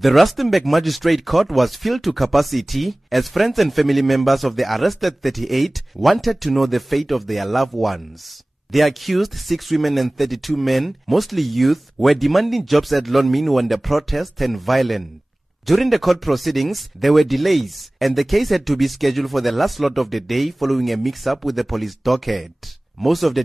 The Rustenburg Magistrate Court was filled to capacity as friends and family members of the arrested 38 wanted to know the fate of their loved ones. The accused, six women and 32 men, mostly youth, were demanding jobs at Lonmin when the protest turned violent. During the court proceedings, there were delays, and the case had to be scheduled for the last slot of the day following a mix-up with the police docket. Most of the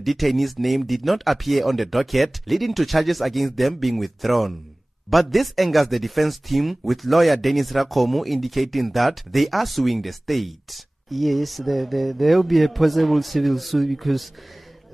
detainees' names did not appear on the docket, leading to charges against them being withdrawn. But this angers the defense team, with lawyer Dennis Rakomo indicating that they are suing the state. Yes, there, there, there will be a possible civil suit because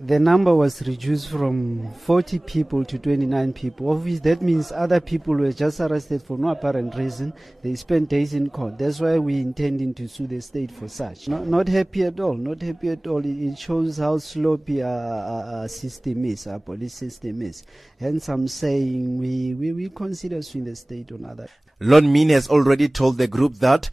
the number was reduced from 40 people to 29 people. Obviously, that means other people were just arrested for no apparent reason. They spent days in court. That's why we intending to sue the state for such. Not, not happy at all. Not happy at all. It, shows how sloppy our, our, our, system is, our police system is. Hence, I'm saying we, we, we consider suing the state on other. Lonmin has already told the group that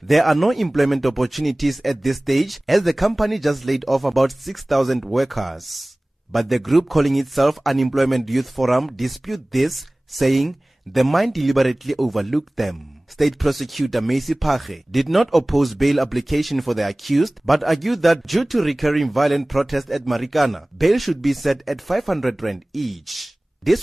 there are no employment opportunities at this stage as the company just laid off about 6,000 workers. But the group calling itself Unemployment Youth Forum dispute this, saying the mine deliberately overlooked them. State prosecutor Macy Pache did not oppose bail application for the accused, but argued that due to recurring violent protests at Marikana, bail should be set at 500 rand each. This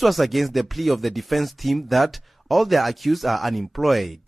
was against the plea of the defense team that all the accused are unemployed.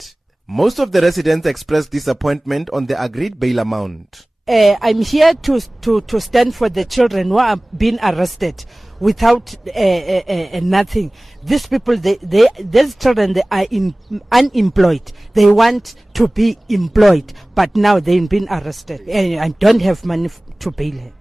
Most of the residents expressed disappointment on the agreed bail amount uh, I'm here to, to, to stand for the children who are being arrested without uh, uh, uh, nothing. These people, they, they, these children, they are in, unemployed. They want to be employed, but now they've been arrested and I don't have money to bail her.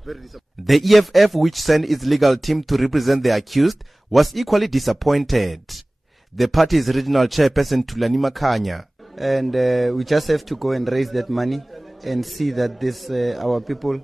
The EFF, which sent its legal team to represent the accused, was equally disappointed. The party's regional chairperson, Tulani Makanya. And uh, we just have to go and raise that money and see that this uh, our people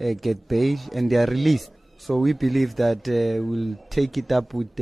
uh, get paid and they are released. So we believe that uh, we'll take it up with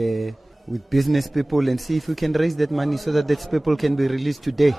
with business people and see if we can raise that money so that these people can be released today.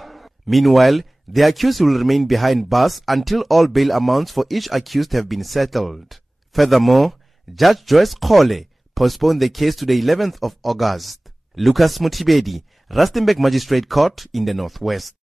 Meanwhile, the accused will remain behind bars until all bail amounts for each accused have been settled. Furthermore, Judge Joyce Kole postponed the case to the 11th of August. Lucas Mothibedi, Rustenburg Magistrate Court in the Northwest.